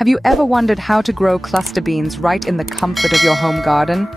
Have you ever wondered how to grow cluster beans right in the comfort of your home garden?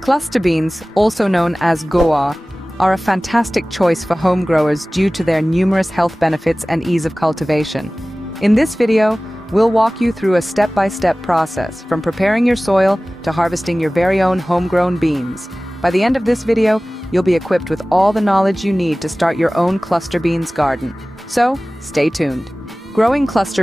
Cluster beans, also known as guar, are a fantastic choice for home growers due to their numerous health benefits and ease of cultivation. In this video, we'll walk you through a step-by-step process from preparing your soil to harvesting your very own homegrown beans. By the end of this video, you'll be equipped with all the knowledge you need to start your own cluster beans garden. So, stay tuned. Growing cluster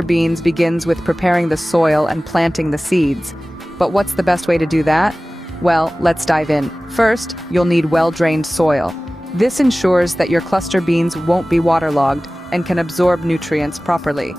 beans begins with preparing the soil and planting the seeds. But what's the best way to do that? Well, let's dive in. First, you'll need well-drained soil. This ensures that your cluster beans won't be waterlogged and can absorb nutrients properly.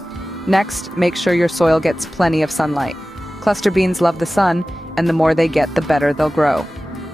Next, make sure your soil gets plenty of sunlight. Cluster beans love the sun, and the more they get, the better they'll grow.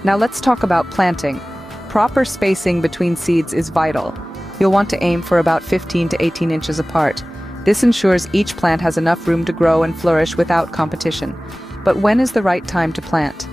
Now let's talk about planting. Proper spacing between seeds is vital. You'll want to aim for about 15 to 18 inches apart. This ensures each plant has enough room to grow and flourish without competition. But when is the right time to plant?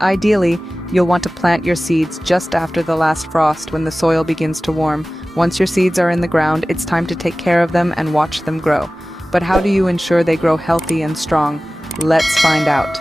Ideally, you'll want to plant your seeds just after the last frost when the soil begins to warm. Once your seeds are in the ground, it's time to take care of them and watch them grow. But how do you ensure they grow healthy and strong? Let's find out.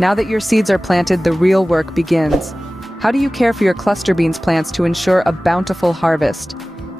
Now that your seeds are planted, the real work begins. How do you care for your cluster beans plants to ensure a bountiful harvest?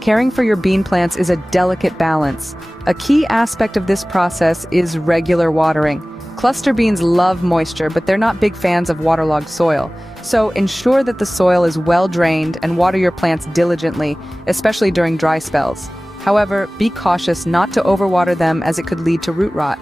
Caring for your bean plants is a delicate balance. A key aspect of this process is regular watering. Cluster beans love moisture, but they're not big fans of waterlogged soil. So ensure that the soil is well drained and water your plants diligently, especially during dry spells. However, be cautious not to overwater them as it could lead to root rot.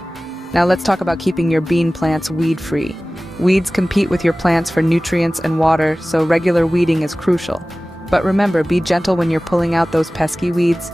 Now let's talk about keeping your bean plants weed-free. Weeds compete with your plants for nutrients and water, so regular weeding is crucial. But remember, be gentle when you're pulling out those pesky weeds.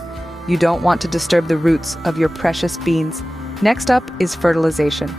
You don't want to disturb the roots of your precious beans. Next up is fertilization.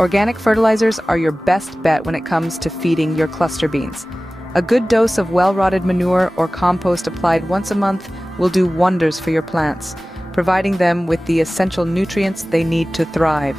Organic fertilizers are your best bet when it comes to feeding your cluster beans. A good dose of well-rotted manure or compost applied once a month will do wonders for your plants, providing them with the essential nutrients they need to thrive.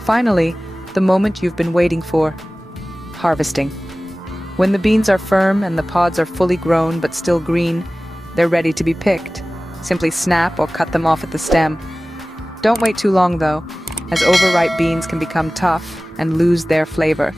Finally, the moment you've been waiting for, harvesting. When the beans are firm and the pods are fully grown but still green, they're ready to be picked. Simply snap or cut them off at the stem. Don't wait too long though, as overripe beans can become tough and lose their flavor.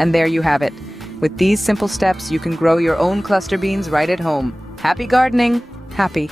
And there you have it. With these simple steps, you can grow your own cluster beans right at home. Happy gardening! Happy